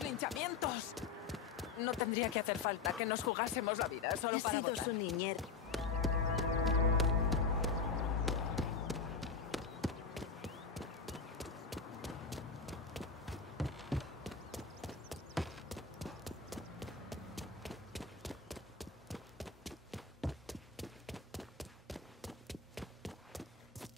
los linchamientos. No tendría que hacer falta que nos jugásemos la vida solo He para sido votar. su niñera.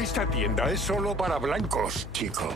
Esta tienda es solo para blancos, chico.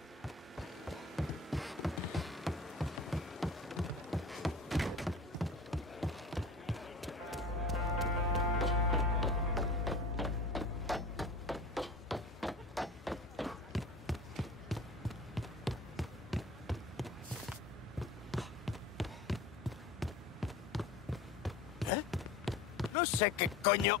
No sé qué coño.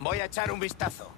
Voy a echar un vistazo.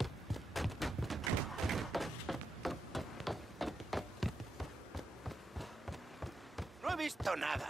No he visto nada.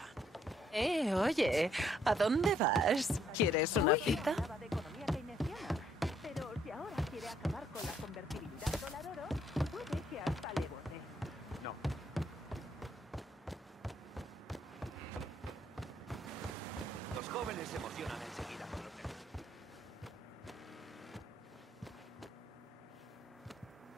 Eh, oye, ¿a dónde vas? ¿Quieres una cita?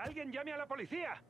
Alguien llame a la policía!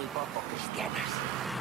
Muy poco cristianas.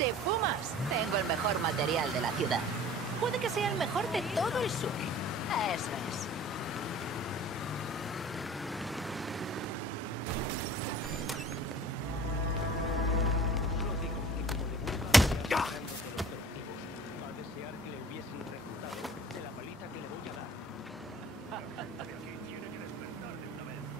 Si fumas, tengo el mejor material de la ciudad. Puede que sea el mejor de todo el sur. Eso es.